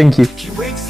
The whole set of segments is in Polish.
Dzięki.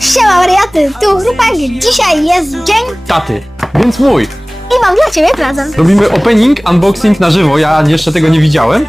Siema wariaty, tu Chrupek. Dzisiaj jest dzień Taty, więc mój. i mam dla Ciebie prezent. Robimy opening, unboxing na żywo. Ja jeszcze tego nie widziałem.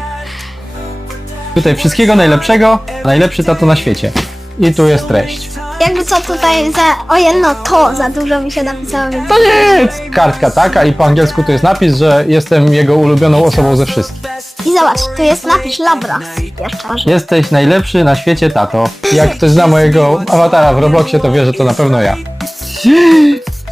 Tutaj wszystkiego najlepszego. Najlepszy tato na świecie. I tu jest treść. Jakby co tutaj za... O jedno to za dużo mi się napisało, więc... To nic! Kartka taka i po angielsku tu jest napis, że jestem jego ulubioną osobą ze wszystkich. I zobacz, tu jest napis Labra. Jeszcze. Jesteś najlepszy na świecie, tato. Jak ktoś zna mojego awatara w Robloxie, to wie, że to na pewno ja.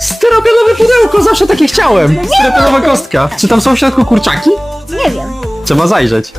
Styropianowe pudełko, zawsze takie chciałem. Styropianowa kostka. Czy tam są w środku kurczaki? Nie wiem. Trzeba zajrzeć.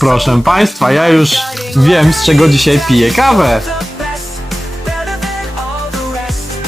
Proszę Państwa, ja już wiem, z czego dzisiaj piję kawę.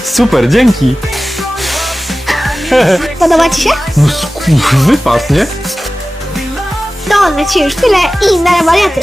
Super, dzięki. Podoba Ci się? No wypas, nie? To leci już tyle i na wariaty.